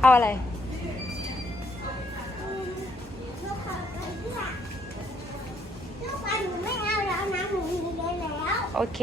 เอาอะไรลูกขอไปที่อะลูกไปหนูไม่เอาแล้วนะหนูมีเยอะแล้วโอเค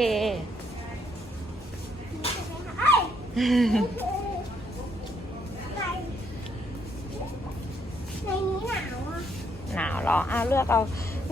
เอ้ยไปในนี้หนาวอะหนาวเหรอเอาเลือกเอา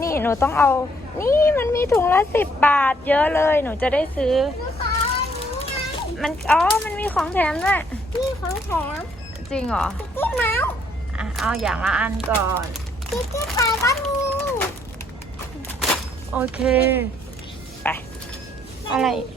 นี่หนูต้องเอา นี่มันมีถุงละสิบบาท เยอะเลย หนูจะได้ซื้อลูกขอนี้ไงมัน อ๋อ มันมีของแถมด้วยนี่ของแถม จริงเหรอพิกกี้เมาส์อะเอาอย่างละอันก่อนพิกกี้พายก็มีโอเค ไป อะไรอีก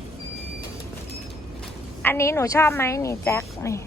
อันนี้หนูชอบไหมนี่แจ็คนี่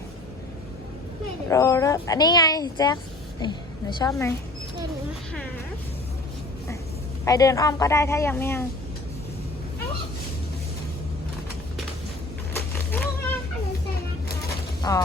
โรลเลอร์อันนี้ไงแจ็คนี่หนูชอบไหมเดี๋ยวหนูหาไปเดินอ้อมก็ได้ถ้ายังไม่เอานี่ไงขนมเส้นนะคะอ๋อ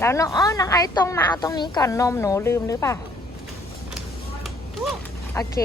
แล้วน้องอ้อน้องไอซ์ตรงมาเอาตรงนี้ก่อนนมหนูลืมหรือเปล่านี่โอเค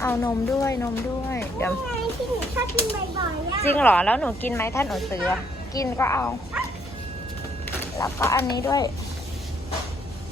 เอานมด้วยนมด้วยเดี๋ยวนี่ไงที่หนูชอบกินบ่อยๆอะจริงเหรอแล้วหนูกินไหมถ้าหนูซื้ออะกินก็เอา แล้วก็อันนี้ด้วย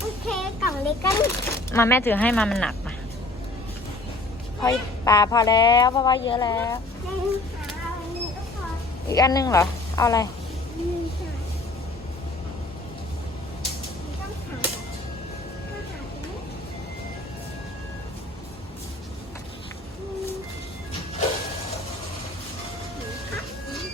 โอเคกล่องเล็กกันมาแม่ถือให้มามันหนักมาพอปลาพอแล้วเพราะว่าเยอะแล้ว หนึ่งหาเอาอันนี้ก็พออีกอันหนึงเหรอ เอาอะไรหนึ่งหาต้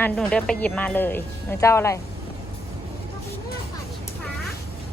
อะหนูเดินไปหยิบมาเลย หนูเจ้าอะไร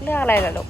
เลือกอะไรเหรลูก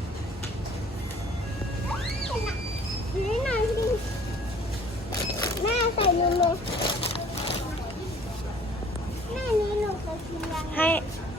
ให้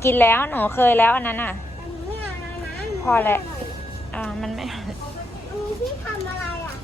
กินแล้วหนูเคยแล้วอันนั้นอะ แต่หนูไม่เอาแล้วนะหนูพอแล้ว ไม่เาอ่ามันไม่ อันนี้พี่ทำอะไรอะ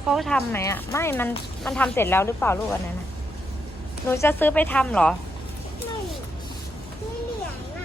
เขาทำไหมอะ ไม่ มัน มันทำเสร็จแล้วหรือเปล่าลูกอันนั้นน่ะหนูจะซื้อไปทำเหรอ ไม่ไม่เหรียญน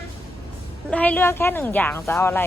ะให้เลือกแค่หนึ่งอย่างจะเอาอะไร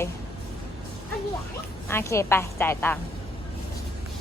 เอาเหรียญโอเคไปจ่ายตังค์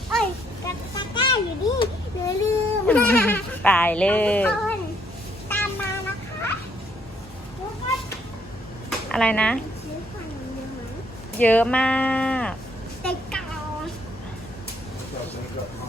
เอ้ยตะตะกร้าอยู่นี่หนูลืมตายเลทุยกคนตามมานะคะแล้วก็ อะไรนะซื้อขนมเยอะมั้งเยอะมาก แต่เก่า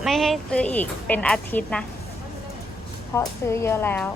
ไม่ให้ซื้ออีกเป็นอาทิตย์นะ เพราะซื้อเยอะแล้ว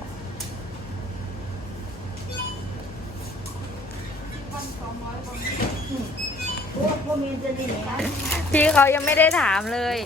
พี่เขายังไม่ได้ถามเลย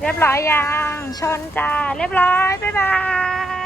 เรียบร้อยยัง ชนจ้า เรียบร้อย บ๊ายบาย